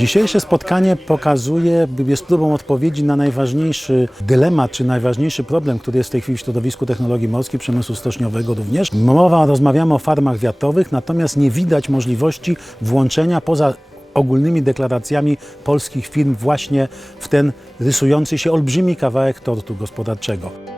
Dzisiejsze spotkanie pokazuje, jest próbą odpowiedzi na najważniejszy dylemat, czy najważniejszy problem, który jest w tej chwili w środowisku technologii morskiej, przemysłu stoczniowego również. Mowa, rozmawiamy o farmach wiatrowych, natomiast nie widać możliwości włączenia poza ogólnymi deklaracjami polskich firm właśnie w ten rysujący się olbrzymi kawałek tortu gospodarczego.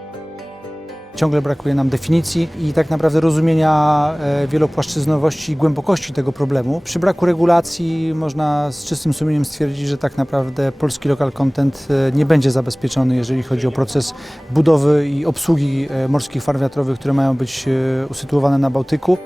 Ciągle brakuje nam definicji i tak naprawdę rozumienia e, wielopłaszczyznowości i głębokości tego problemu. Przy braku regulacji można z czystym sumieniem stwierdzić, że tak naprawdę polski local content e, nie będzie zabezpieczony, jeżeli chodzi o proces budowy i obsługi e, morskich farm wiatrowych, które mają być usytuowane na Bałtyku.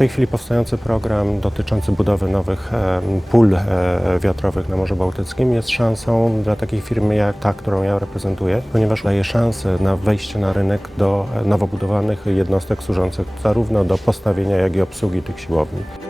Tej chwili powstający program dotyczący budowy nowych pól e, wiatrowych na Morzu Bałtyckim jest szansą dla takich firm jak ta, którą ja reprezentuję, ponieważ daje szansę na wejście na rynek do e, nowo budowanych jednostek służących zarówno do postawienia, jak i obsługi tych siłowni.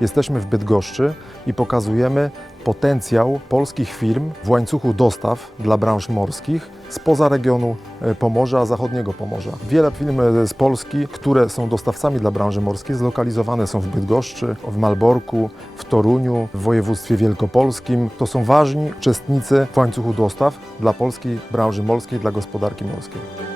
Jesteśmy w Bydgoszczy i pokazujemy potencjał polskich firm w łańcuchu dostaw dla branż morskich spoza regionu e, Pomorza, zachodniego Pomorza. Wiele firm e, z Polski, które są dostawcami dla branży morskiej, zlokalizowane są w Bydgoszczy, w Malborku, w Toruniu, w województwie wielkopolskim. To są ważni uczestnicy w łańcuchu dostaw dla polskiej branży morskiej, dla gospodarki morskiej.